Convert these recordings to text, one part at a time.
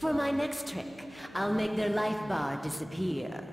For my next trick, I'll make their life bar disappear.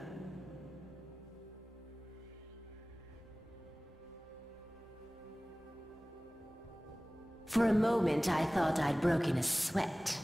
For a moment, I thought I'd broken a sweat.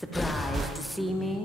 Surprised to see me?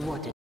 What a